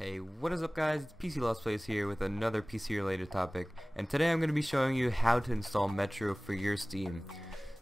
Hey, what is up guys? It's PC Let's Plays here with another PC related topic and today I'm going to be showing you how to install Metro for your Steam.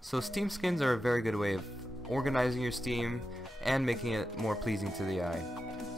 So Steam skins are a very good way of organizing your Steam and making it more pleasing to the eye.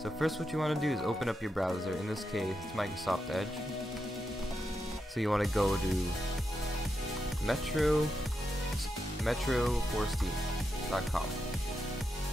So first what you want to do is open up your browser, in this case it's Microsoft Edge. So you want to go to Metro, Metro for Steam.com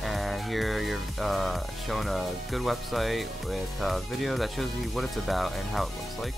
and here you're uh, shown a good website with a video that shows you what it's about and how it looks like.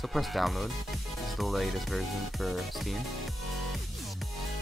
So press download. It's the latest version for Steam.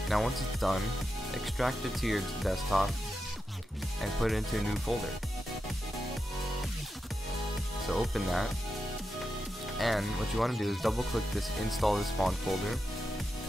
Now once it's done, extract it to your desktop and put it into a new folder. So open that and what you want to do is double click this install this font folder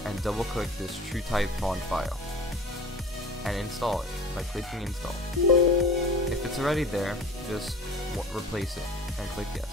and double click this TrueType font file and install it by clicking install. If it's already there, just replace it and click yes.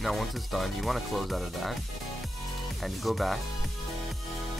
Now once it's done, you want to close out of that and go back.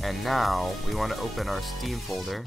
And now we want to open our Steam folder.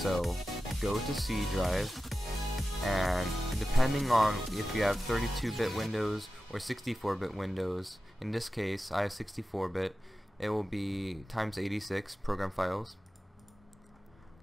So go to C drive and depending on if you have 32-bit Windows or 64-bit Windows, in this case I have 64-bit, it will be times 86 program files.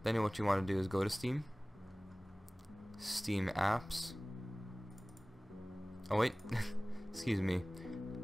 Then what you want to do is go to Steam. Steam apps. Oh wait. Excuse me.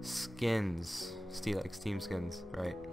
Skins. Steam like Steam skins right?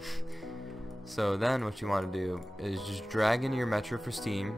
So then what you want to do is just drag in your Metro for Steam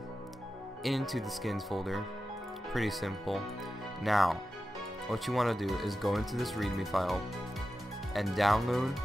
into the skins folder. Pretty simple. Now what you want to do is go into this readme file and download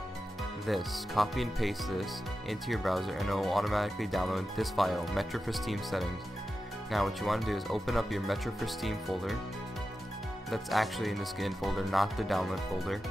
this, copy and paste this into your browser and it will automatically download this file, Metro for Steam settings. Now what you want to do is open up your Metro for Steam folder. That's actually in the skin folder, not the download folder.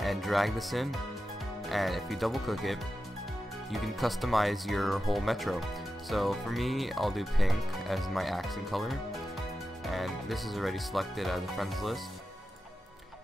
And drag this in. And if you double click it, you can customize your whole Metro. So for me, I'll do pink as my accent color. And this is already selected as a friends list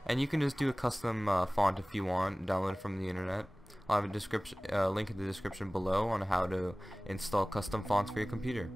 and you can just do a custom uh, font if you want download it from the internet. I'll have a description uh, link in the description below on how to install custom fonts for your computer.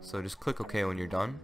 So just click OK when you're done.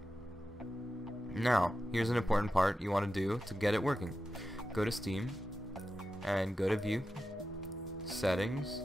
Now here's an important part you want to do to get it working. Go to Steam and go to view settings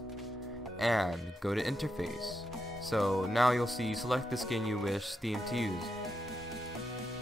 and go to interface. So now you'll see select the skin you wish Steam to use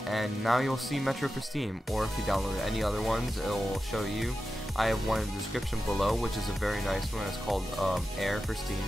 and now you'll see Metro for Steam or if you download any other ones it will show you. I have one in the description below which is a very nice one. It's called um, Air for Steam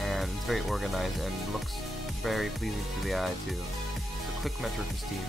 and it's very organized and looks very pleasing to the eye too. So click Metro for Steam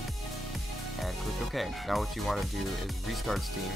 and click OK. Now what you want to do is restart Steam.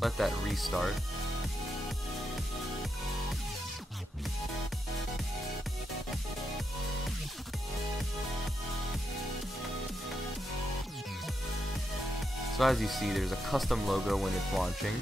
Let that restart So as you see, there's a custom logo when it's launching.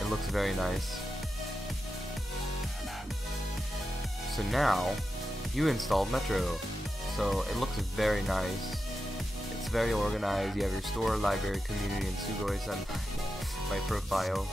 It looks very nice. So now, you installed Metro. So it looks very nice. It's very organized. You have your store, library, community, and Sugoi on my profile.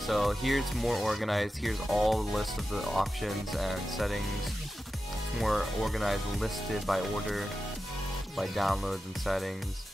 So here it's more organized. Here's all the list of the options and settings. It's more organized, listed by order by downloads and settings.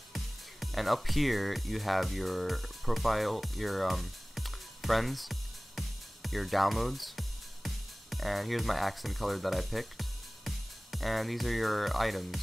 And up here you have your profile, your um, friends, your downloads, and here's my accent color that I picked. And these are your items.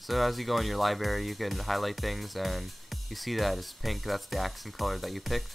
So as you go in your library, you can highlight things and you see that it's pink, that's the accent color that you picked.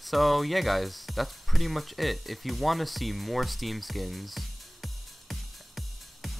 So yeah guys, that's pretty much it. If you want to see more Steam skins,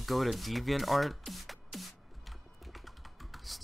go to DeviantArt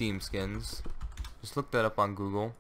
Steam skins. Just look that up on Google.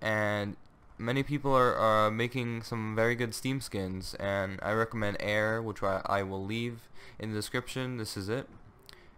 And many people are, are making some very good Steam skins. And I recommend Air, which I, I will leave in the description. This is it.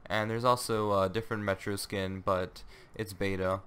And there's also a different Metro skin, but it's beta.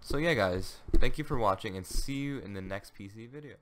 So yeah guys, thank you for watching and see you in the next PC video.